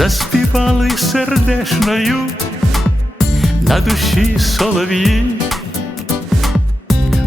заспівали сердешною на душі солов'ї,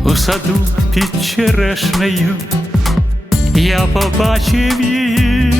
у саду під черешнею я побачив її,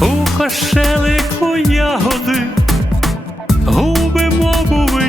у кошелику ягоди, губи мов у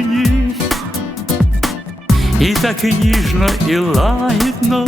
і так ніжно і лагідно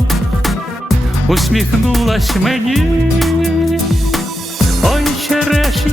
усміхнулась мені.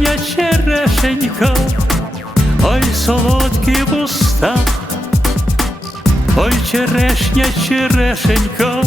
Черешня, черешенька, ой, солодкі вуста, ой, черешня, черешенька,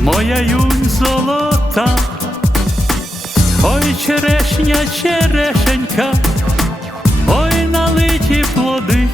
моя юнь золота, ой, черешня, черешенька, ой, налиті плоди,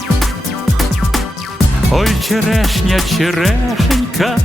ой, черешня, черешенька,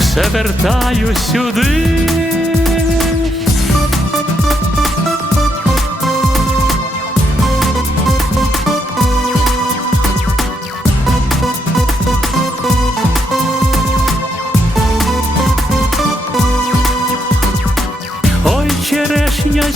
все вертаю сюди.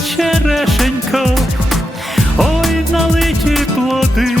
Черешенька, ой, налиті плоди,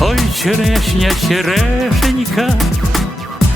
ой, черешня, черешенька,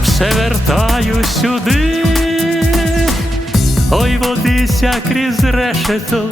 все вертаю сюди, ой, водися крізь решето,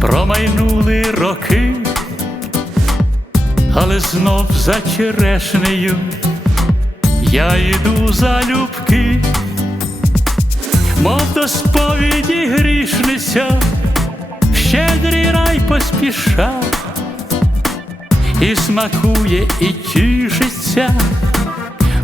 промайнули роки, але знов за черешнею я йду залюбки. Мов до сповіді поспіша, і смакує, і тішиться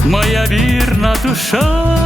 моя вірна душа,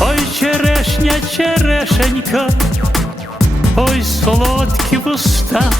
ой, черешня, черешенька, ой, солодкі вуста,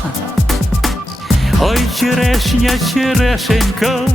ой, черешня, черешенька,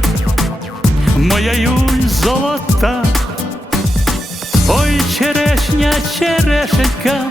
моя юнь золота. Ой, черешня, черешенька,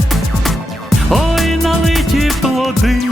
налиті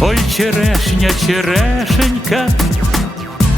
ой, черешня, черешенька,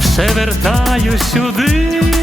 все вертаю сюди.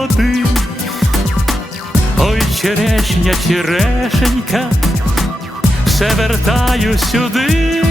Налиті ой, черешня, черешенька, все вертаю сюди,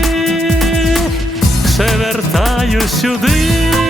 все вертаю сюди.